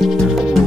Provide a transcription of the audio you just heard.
Música